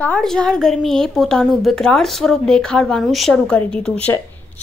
કાળઝાળ ગરમીએ પોતાનું વિકરાળ સ્વરૂપ દેખાડવાનું શરૂ કરી દીધું છે.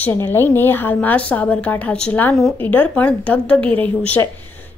જેને લઈને હાલમાં સાબરકાંઠા જિલ્લાનું ઈડર પણ ધગધગી રહ્યું છે.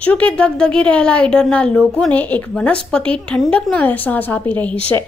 જો કે ધગધગી રહેલા ઈડરના લોકોને એક વનસ્પતિ ઠંડકનો અહેસાસ આપી રહી છે.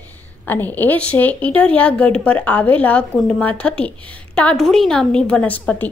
અને એ છે ઈડરિયા ગઢ પર આવેલા કુંડમાં થતી ટાઢુડી નામની વનસ્પતિ.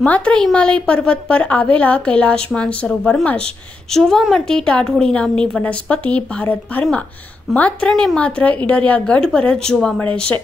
માત્ર હિમાલય પર્વત પર આવેલા કૈલાશ માનસરોવરમાં જ જોવા મળતી ટાઢોળી નામની વનસ્પતિ ભારતભરમાં માત્ર ને માત્ર ઈડરિયા ગઢ પર જ જોવા મળે છે.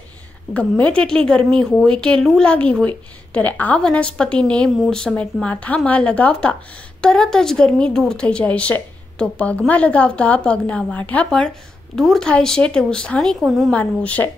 ગમે તેટલી ગરમી હોય કે લૂ લાગી હોય ત્યારે આ વનસ્પતિને મૂળ સમેત માથામાં લગાવતા તરત જ ગરમી દૂર થઈ જાય છે. તો પગમાં લગાવતા પગના વાંઠા પણ દૂર થાય છે તેવું સ્થાનિકોનું માનવું છે.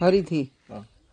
ફરીથી.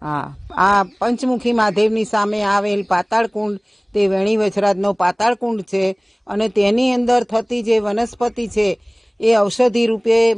હા. આ પંચમુખી મહાદેવની સામે આવેલ પાતાળકુંડ, તે વેણી વચરાજનો પાતાળકુંડ છે અને તેની અંદર થતી જે વનસ્પતિ છે, એ ઔષધિ રૂપે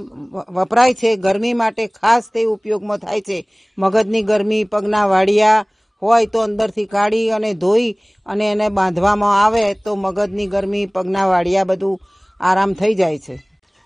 વપરાય છે. ગરમી માટે ખાસ તે ઉપયોગમાં થાય છે. મગજની ગરમી, પગના વાડિયા હોય તો અંદરથી કાઢી અને ધોઈ અને એને બાંધવામાં આવે તો મગજની ગરમી, પગના વાડિયા બધું આરામ થઈ જાય છે.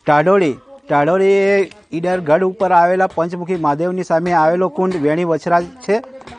ટાઢોળી ટાઢોળી એ ઈડર ગઢ ઉપર આવેલા પંચમુખી મહાદેવની સામે આવેલો કુંડ વેણી વછરા છે.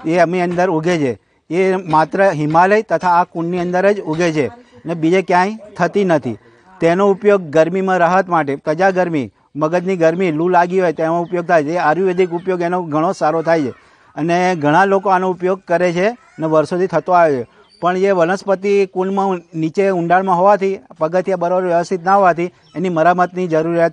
એ અમી અંદર ઉગે છે. એ માત્ર હિમાલય તથા આ કુંડની અંદર જ ઉગે છે અને બીજે ક્યાંય થતી નથી. તેનો ઉપયોગ ગરમીમાં રાહત માટે પ્રજા ગરમી, મગજની ગરમી, લૂ લાગી હોય તેનો ઉપયોગ થાય છે. આયુર્વેદિક ઉપયોગ એનો ઘણો સારો થાય છે અને ઘણા લોકો આનો ઉપયોગ કરે છે અને વર્ષોથી થતો આવે છે. પણ એ વનસ્પતિ કુંડમાં નીચે ઊંડાણમાં હોવાથી, પગથિયા બરાબર વ્યવસ્થિત ના હોવાથી એની મરામતની જરૂરિયાત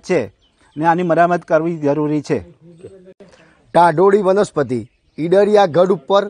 છે. ને આની મરામત કરવી જરૂરી છે. ટાઢોળી વનસ્પતિ, ઈડરિયા ગઢ ઉપર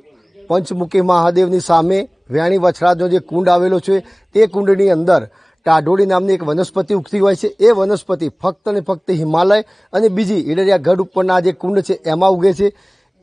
પંચમુખી મહાદેવની સામે વ્યાણી વછરાજનો જે કુંડ આવેલો છે, તે કુંડની અંદર ટાઢોળી નામની એક વનસ્પતિ ઉગતી હોય છે. એ વનસ્પતિ ફક્ત ને ફક્ત હિમાલય અને બીજી ઈડરિયા ગઢ ઉપરના જે કુંડ છે, એમાં ઉગે છે.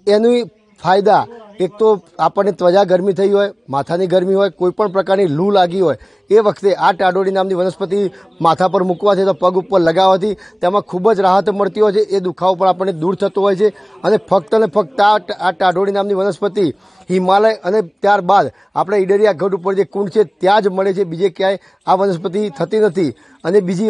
એની ફાયદા. એક તો આપણને ત્વચા ગરમી થઈ હોય, માથાની ગરમી હોય, કોઈ પણ પ્રકારની લૂ લાગી હોય, એ વખતે આ ટાડોળી નામની વનસ્પતિ માથા પર મૂકવાથી તો પગ ઉપર લગાવવાથી તેમાં ખૂબ જ રાહત મળતી હોય છે. એ દુખાવો પણ આપણને દૂર થતો હોય છે. અને ફક્ત ને ફક્ત આ ટાડોળી નામની વનસ્પતિ હિમાલય અને ત્યારબાદ આપણે ઈડરિયા ગઢ ઉપર જે કુંડ છે, ત્યાં જ મળે છે. બીજે ક્યાંય આ વનસ્પતિ થતી નથી. અને બીજી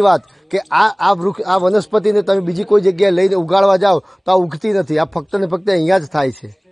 વાત કે આ આ વૃક્ષ, આ વનસ્પતિને તમે બીજી કોઈ જગ્યાએ લઈને ઉગાડવા જાઓ તો આ ઉગતી નથી. આ ફક્ત ને ફક્ત અહીંયા જ થાય છે.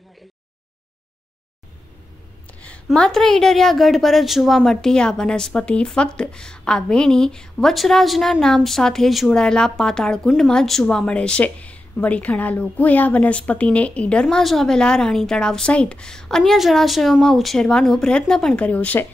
માત્ર ઈડરિયા ગઢ પર જ જોવા મળતી આ વનસ્પતિ ફક્ત આ વેણી વચરાજના નામ સાથે જોડાયેલા પાતાળકુંડમાં જ જોવા મળે છે. વળી ઘણા લોકોએ આ વનસ્પતિને ઈડરમાં જ આવેલા રાણી તળાવ સહિત અન્ય જળાશયોમાં ઉછેરવાનો પ્રયત્ન પણ કર્યો છે.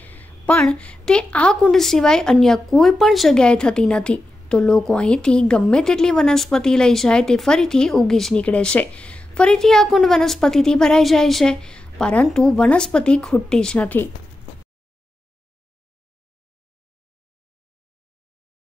પણ તે આ કુંડ સિવાય અન્ય કોઈ પણ જગ્યાએ થતી નથી. તો લોકો અહીંથી ગમે તેટલી વનસ્પતિ લઈ જાય તે ફરીથી ઉગી જ નીકળે છે. ફરીથી આ કુંડ વનસ્પતિથી ભરાઈ જાય છે. પરંતુ વનસ્પતિ ખૂટતી જ નથી.